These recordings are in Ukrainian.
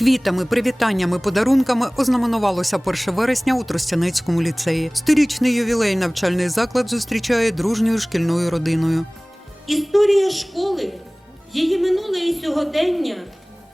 Квітами, привітаннями, подарунками ознаменувалося 1 вересня у Тростянецькому ліцеї. Сторічний ювілей навчальний заклад зустрічає дружньою шкільною родиною. Історія школи, її минуле і сьогодення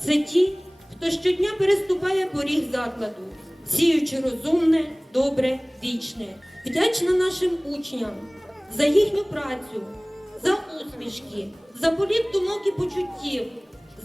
це ті, хто щодня переступає поріг закладу, сіючи розумне, добре, вічне. Вдячна нашим учням за їхню працю, за усмішки, за політ думок і почуттів,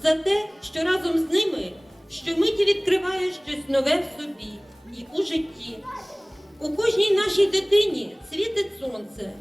за те, що разом з ними щомиті відкриває щось нове в собі і у житті. У кожній нашій дитині світить сонце.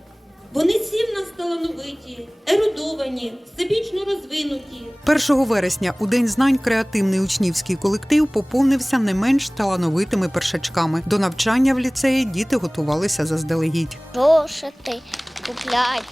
Вони всі в нас талановиті, ерудовані, всебічно розвинуті. 1 вересня у день знань креативний учнівський колектив поповнився не менш талановитими першачками. До навчання в ліцеї діти готувалися заздалегідь. зошити, куплять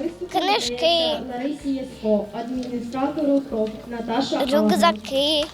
виступу Книжки. рюкзаки.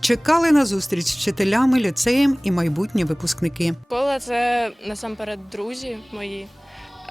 Чекали на зустріч з вчителями, ліцеєм і майбутні випускники. Школа це насамперед друзі мої,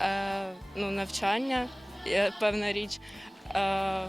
е, ну, навчання, певна річ, е,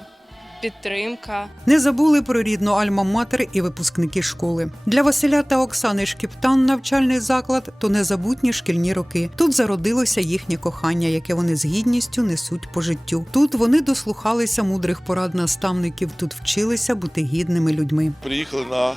підтримка. Не забули про рідну Альма-Матер і випускники школи. Для Василя та Оксани Шкіптан навчальний заклад то незабутні шкільні роки. Тут зародилося їхнє кохання, яке вони з гідністю несуть по життю. Тут вони дослухалися мудрих порад наставників, тут вчилися бути гідними людьми. Приїхали на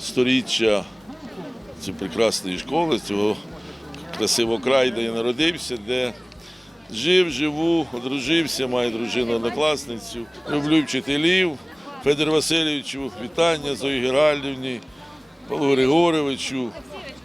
сторіччя цієї прекрасної школи, цього красивого краю, де я народився, де жив, живу, одружився, маю дружину однокласницю. Люблю вчителів, Федору Васильовичу, вітання Зої Геральдівні, Павлу Григоровичу.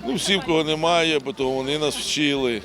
Ну, всі, в кого немає, бо того вони нас вчили.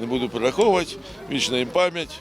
Не буду перераховувати, вічна їм пам'ять.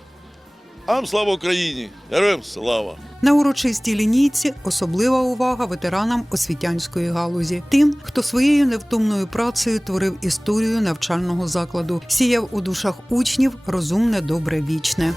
А вам слава Україні! Героям слава! На урочистій лінійці особлива увага ветеранам освітянської галузі, тим, хто своєю невтомною працею творив історію навчального закладу, сіяв у душах учнів розумне, добре, вічне.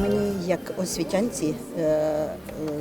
Мені як освітянці е,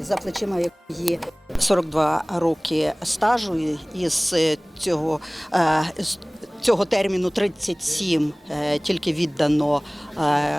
за плечима якої 42 роки стажу із е, цього, е, з цього терміну 37 е, тільки віддано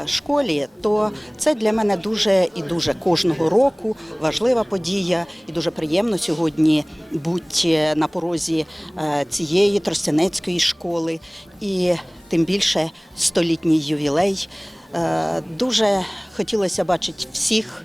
школі, то це для мене дуже і дуже кожного року важлива подія, і дуже приємно сьогодні бути на порозі цієї тростянецької школи, і тим більше столітній ювілей. Е, Дуже хотілося бачити всіх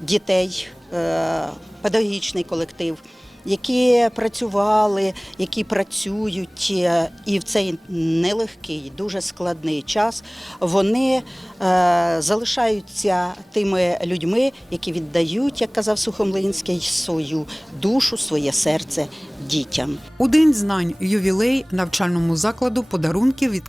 дітей, е, педагогічний колектив, які працювали, які працюють е, і в цей нелегкий, дуже складний час вони е, залишаються тими людьми, які віддають, як казав Сухомлинський, свою душу, своє серце дітям. У день знань ювілей навчальному закладу подарунки від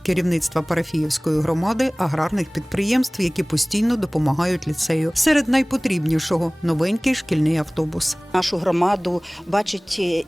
керівництва парафіївської громади аграрних підприємств, які постійно допомагають ліцею. Серед найпотрібнішого новенький шкільний автобус. Нашу громаду бачить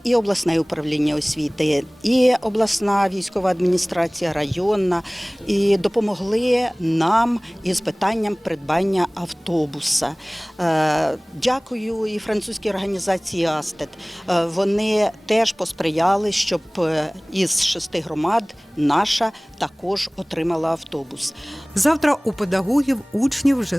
і обласне управління освіти, і обласна військова адміністрація, районна, і допомогли нам із питанням придбання автобуса. Е, Дякую і французькій організації Астет. Е, Вони теж посприяли, щоб е, із шести громад наша також отримала автобус. Завтра у педагогів учнів вже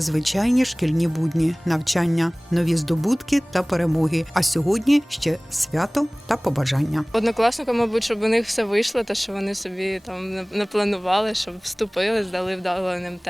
звичайні шкільні будні, навчання, нові здобутки та перемоги. А сьогодні ще свято та побажання. Однокласникам, мабуть, щоб у них все вийшло, те, що вони собі там на- напланували, щоб вступили, здали вдало НМТ.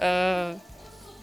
Е,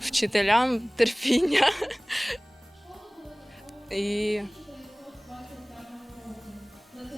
вчителям терпіння. І,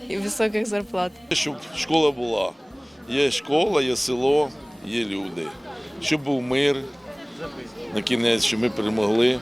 і високих зарплат. Щоб школа була. Є школа, є село, є люди. Щоб був мир на кінець, щоб ми перемогли,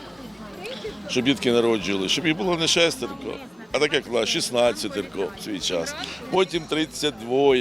щоб дітки народжували, щоб їх було не шестерко, а так як була 16 в свій час, потім 32.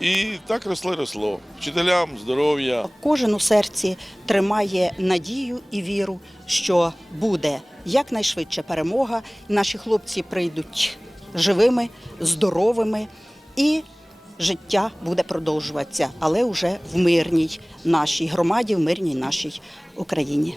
І так росло, росло. Вчителям здоров'я. Кожен у серці тримає надію і віру, що буде якнайшвидше перемога. Наші хлопці прийдуть живими, здоровими і життя буде продовжуватися, але вже в мирній нашій громаді, в мирній нашій Україні.